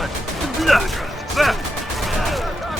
мать? Бля!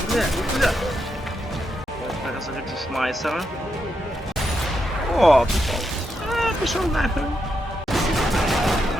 Бля, ну куди? Я перезаряджу шмайсера. О, попав. А, пішов нахер.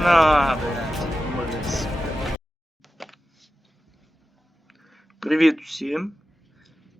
На, блядь, молись. Привіт усім.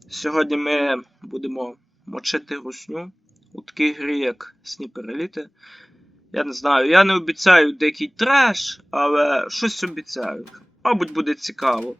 Сьогодні ми будемо мочити русню у такій грі, як Elite. Я не знаю, я не обіцяю дикий треш, але щось обіцяю. Мабуть, буде цікаво.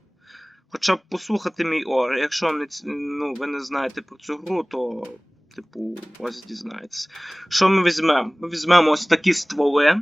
Хоча б послухати мій ор. Якщо не, ну, ви не знаєте про цю гру, то, типу, ось дізнаєтесь. Що ми візьмемо? Ми візьмемо ось такі стволи.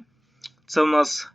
Це у нас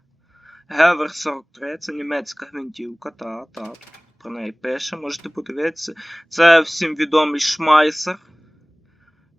Гевер 43, це німецька гвинтівка, та, та. Про неї пише, можете подивитися. Це всім відомий Шмайсер.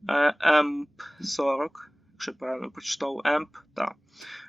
Е, МП-40, якщо правильно прочитав, МП, так.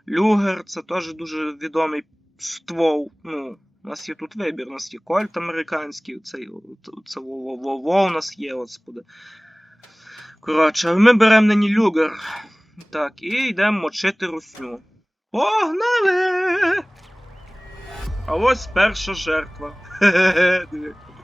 Люгер це теж дуже відомий ствол. Ну, у нас є тут вибір, у нас є кольт американський, цей, це во у нас є, господи. Коротше, ми беремо нині люгер. Так, і йдемо мочити русню. Погнали! А ось перша жертва. Хе-хе-хе,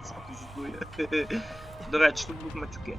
це. До речі, тут будуть матюки.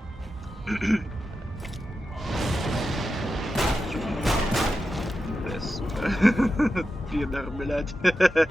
Підар, блядь.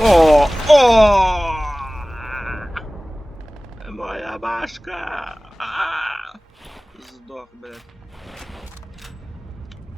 О! О! Моя башка! А! Здох, блядь.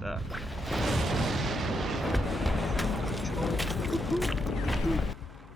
Так.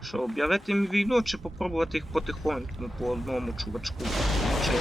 Що, об'явити їм війну чи попробувати їх потихоньку по одному чувачку? Чи...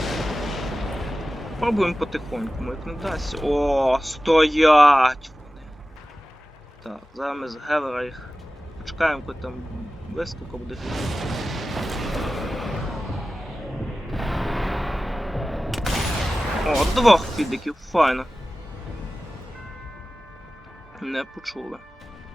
Пробуємо потихоньку, як не дасть. О, стоять вони. Так, зараз ми з Гевера їх почекаємо, коли там вискока буде. О, двох підиків, файно. Не почули.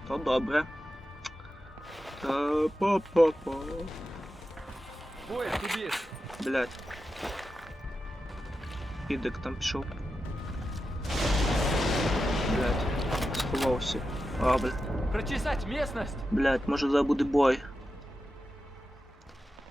То добре. Та па-па-па. Тут. Блять. Підик там пішов. Блять. Сховався. А, блядь. Прочесать местность. Блять, може зараз буде бой.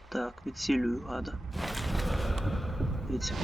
Так, відцілюю гада. Відцілюю.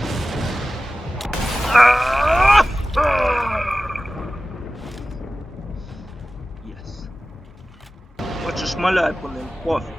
Єс. Хочеш маляй по ним, пофіг.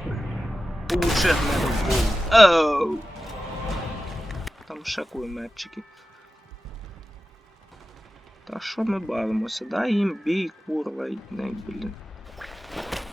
Получи мене в голову. Оу. Там ще кулеметчики. Та що ми бавимося? Дай їм бій, курва, не, блін.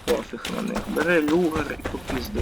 Пофіг на них. Бери люгер і попізди.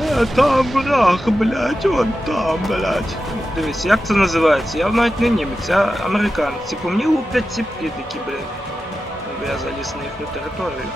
Е, там враг, блядь, он там, блядь. Дивись, як це називається? Я навіть не німець, а американці. По мені луплять ці підики, блядь. Бо я заліз на їхню територію.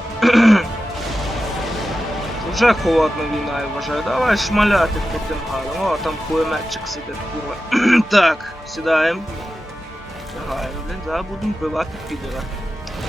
Вже холодна війна, я вважаю. Давай шмаляти по тим гадам. О, там кулеметчик сидить, курва. так, сідаємо. Лягаємо, блін, зараз будемо вбивати підера.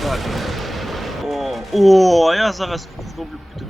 Так. О, о, я зараз зроблю підер.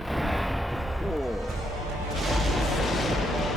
О.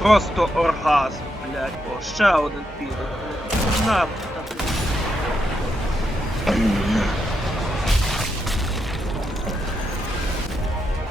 Просто оргазм, блядь. О, ще один підер. На, так.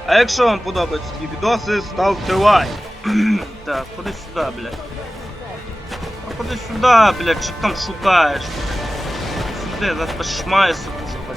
А якщо вам подобаються такі відоси, ставте лайк. так, ходи сюди, блядь. А ходи сюди, блядь, що там шукаєш? Сюди, за тебе шмає дуже блядь.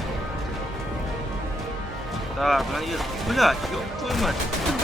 Так, в мене є. Блядь, ёб твою мать.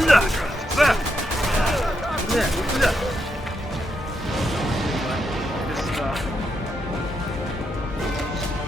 Блядь, це! Блядь, ну блядь. Пизда.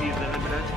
Підери, блядь.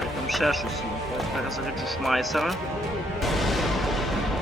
Так, Там ще щось є. Я перезаряджу шмайсера.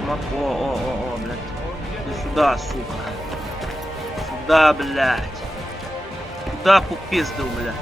О, о, о, о, блядь. Сюда, сука. Сюда, блядь. Куда попиздил, блядь?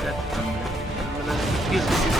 Блядь, там, блядь. Попиздил.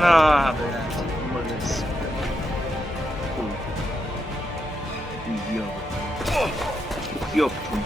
На, блядь. Молись. Хуй. Уйоб. Ух, ёбки.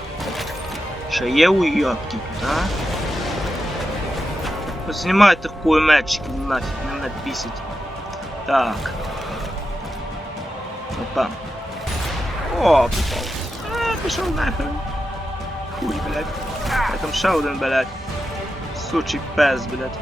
Ще є уйобки тут, а? Познімайте кулеметчики нафіг, не мене бісить. Так. Опа. О, попав. А, пішов нахер. Хуй, блядь. А там ще один, блядь. Сучий пес, блядь.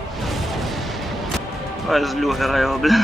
Ой, з люгера його, бля.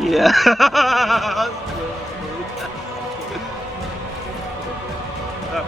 Є. Так,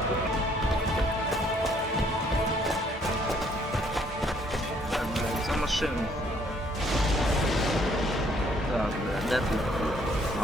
машину. Так, де тут?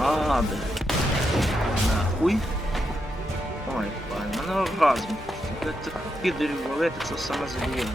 А, бля. Нахуй. Ой, пань, в мене оргазм. Цих підерів ловити, це саме задоволення.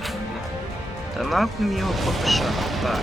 Та нахуй мені його попиша. Так.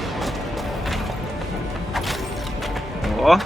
О!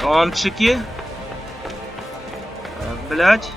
Дрончики. Так, блядь.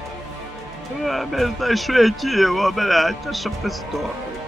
А, не знаю, що я тіло, блядь, та що пиздохуй.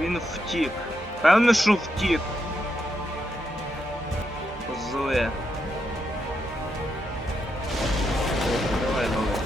Він втік. Певно, що втік. Козує. Давай, давай.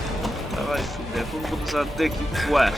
Давай сюди. Тут буде за дикий флеш.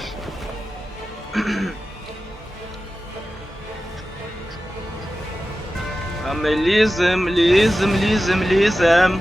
А ми лізем, лізем, лізем, лізем.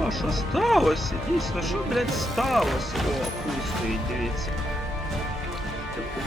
О, що сталося? Дійсно, що, блядь, сталося? О, хуй стоїть, дивіться.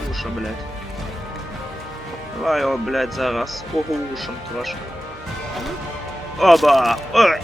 Ти блядь. Давай його, блядь, зараз поглушим трошки. Оба! Ой!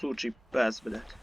Сучий пес, блядь.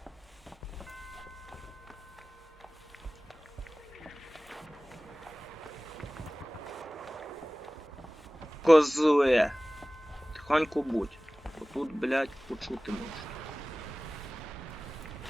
Козує. Тихонько будь. Бо тут, блядь, почути можу.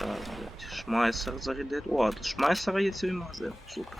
Так, блядь, шмайсер зарядить. О, тут шмайсера є цілий магазин. Супер.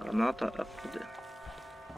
Граната F1.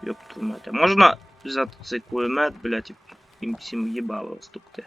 Ёб твою мать. А можна взяти цей кулемет, блядь, і їм всім їбало стукти?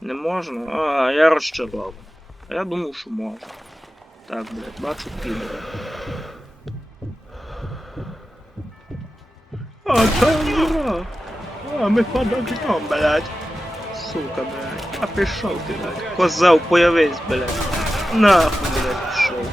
Не можна? А, я розчарований. А я думав, що можна. Так, блядь, бачу підера. А, там гра. А, ми подождем, блядь. Сука, блядь. А пішов ти, блядь. Козел, появись, блядь. Нахуй, блядь, пішов.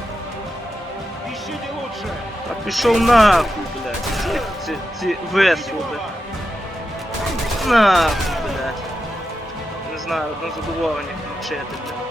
А пішов нахуй, блядь. Ці, ці, ці вислуги. Нахуй, блядь. Не знаю, одно задоволення їх навчити, блядь.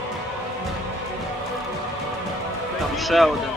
Там ще один,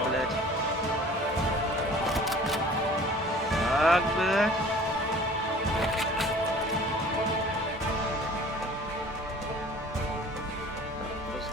Так, блядь.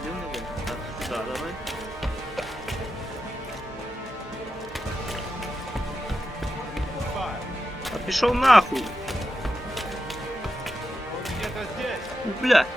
Не видно. Так, сюди давай. А пішов нахуй. Где-то здесь! У, блядь.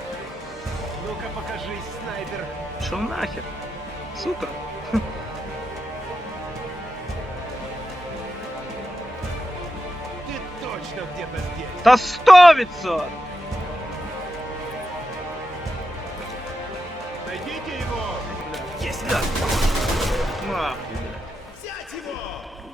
Ну-ка покажись, снайпер! Пішов нахер. Сука. Та сто відсот! Найдите его! Есть! Нахуй, блядь. Взять его!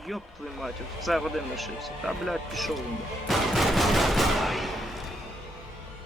Ёб твою мать, офіцер один лишився. Та, блядь, пішов він.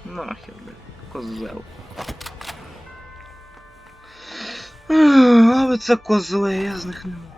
Нахер, блядь, козел. А ви це козли, я з них не можу,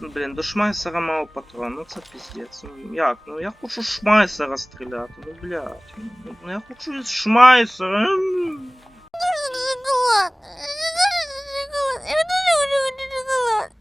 блін, до шмайсера мало патрон, ну це піздець. Ну як? Ну я хочу шмайсера стріляти, ну блядь. Ну, ну я хочу із шмайсера. м. шоколад. Шоколад. Я дуже люблю шоколад.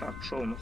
Так, що у нас?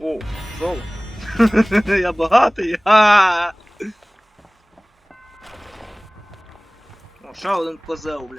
О, золото. Я багатий. Ха! Ще один козел.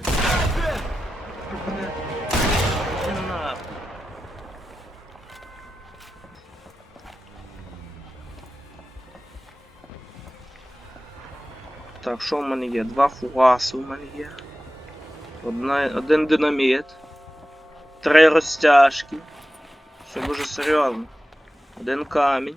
Іди нахуй. Так, що в мене є? Два фугаси у мене є. Одна, один динаміт. Три розтяжки. Все дуже серйозно. Один камінь.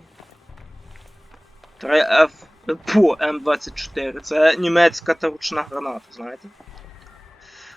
Три F. По М24. Це німецька та ручна граната, знаєте?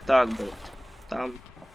Так, блядь. Там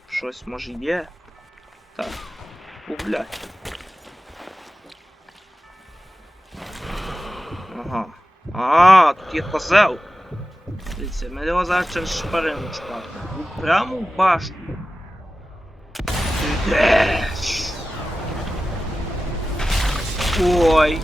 щось може є. Так. У, блядь. Ага. А, тут є козел. Дивіться, ми його зараз через шпарину чекати. Прямо в башню. Ой.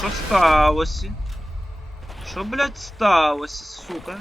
Що сталося? Що, блядь, сталося, сука?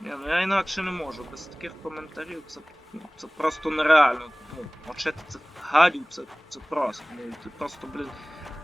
Ні, ну я інакше не можу. Без таких коментарів це, це просто нереально. Ну, мочити цих гадів, це, це просто. Ну, ти просто, блін,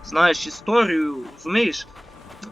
знаєш історію, розумієш?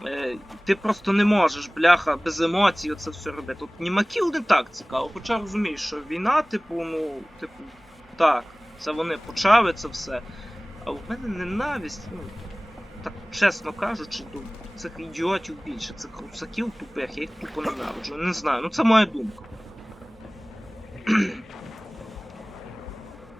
Е, ти просто не можеш, бляха, без емоцій оце все робити. От Німакіл не так цікаво, хоча розумієш, що війна, типу, ну, типу, так, це вони почали це все. А в мене ненависть, ну, так чесно кажучи, до цих ідіотів більше, цих русаків тупих, я їх тупо ненавиджу. Не знаю, ну це моя думка.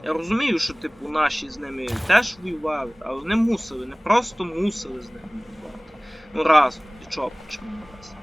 Я розумію, що, типу, наші з ними теж воювали, але вони мусили, не просто мусили з ними воювати. Ну і чого почали раз.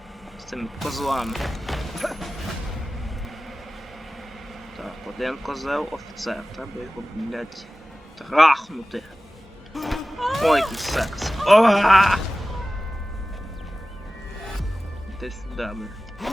З цими козлами. Так, один козел офіцер, треба його, блядь, трахнути. Ой, який секс. Ова! Іди сюди, блядь.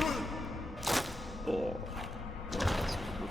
О.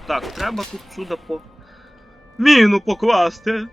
Так, треба тут сюди по. Міну покласти.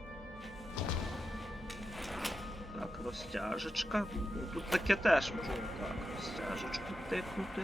Так, розтяжечка. Ну, Тут таке теж можна. Так, розтяжечку тикнути.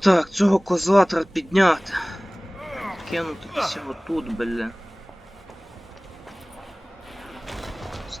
Так, цього козла треба підняти. Кинути десь його тут, бля.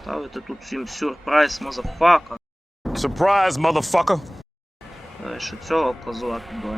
Ставити тут всім сюрприз, мазафака. Surprise, motherfucker. Давай ще цього козла не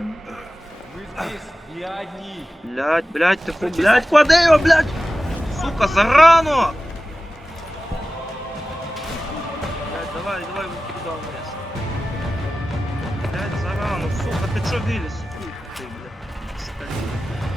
одни. Блять, блять, тихо, блять, клади його, блять! Сука, зарано! Блять, давай, давай вот туда вниз. Блять, зарано, сука, ти чо виліз? Сука ти, блять. Старі.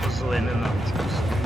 Козли ненавиджу.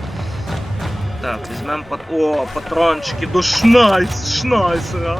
Так, візьмем пат... О, патрончики до шнайс, шнайсера.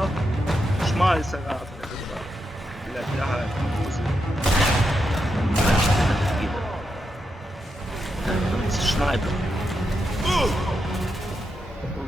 Шмайсера. Блять, вузи. Так, там це шнайпер. О,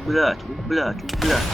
блядь, о, блядь, о, блядь.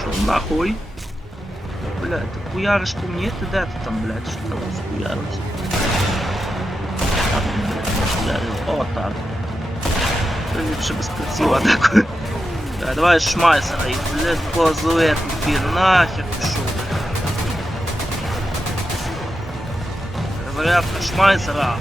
Що, нахуй? О, Блядь, ти хуяриш по мені? Ти де ти там, блядь, що там розхуярився? Так, блядь, хуярив. О, так. Ти ліпше без приціла, так. Так, давай шмайсера і, блядь, козле тобі, нахер пішов, блядь. Розрядка шмайсера.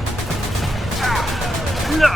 Блядь!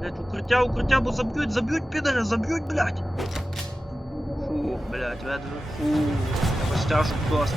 Блядь, укриття, укриття, бо заб'ють, заб'ють, підари, заб'ють, блядь! Фу, блядь, веду, фу. Я розтяжу просто.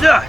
Блядь!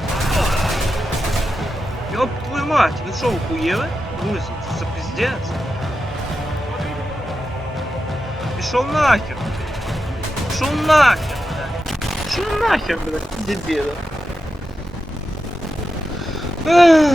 Ёб твою мать, ви що, охуєли? Друзі, це, це пиздец. Пішов нахер. Пішов нахер, блядь. Пішов нахер, блядь, дебіла. Ех,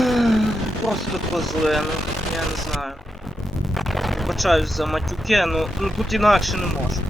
Просто козли, ну, я не знаю. Вибачаюсь за матюки, ну, ну тут інакше не можу.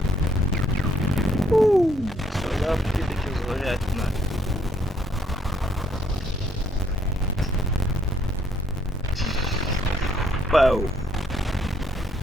Пау.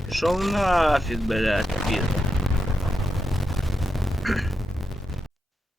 Пішов нафіг, блядь, піде.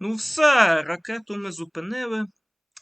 Ну все, ракету ми зупинили.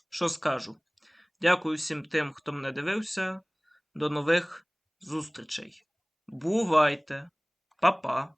Що скажу? Дякую всім тим, хто мене дивився. До нових зустрічей. Бувайте. Па-па.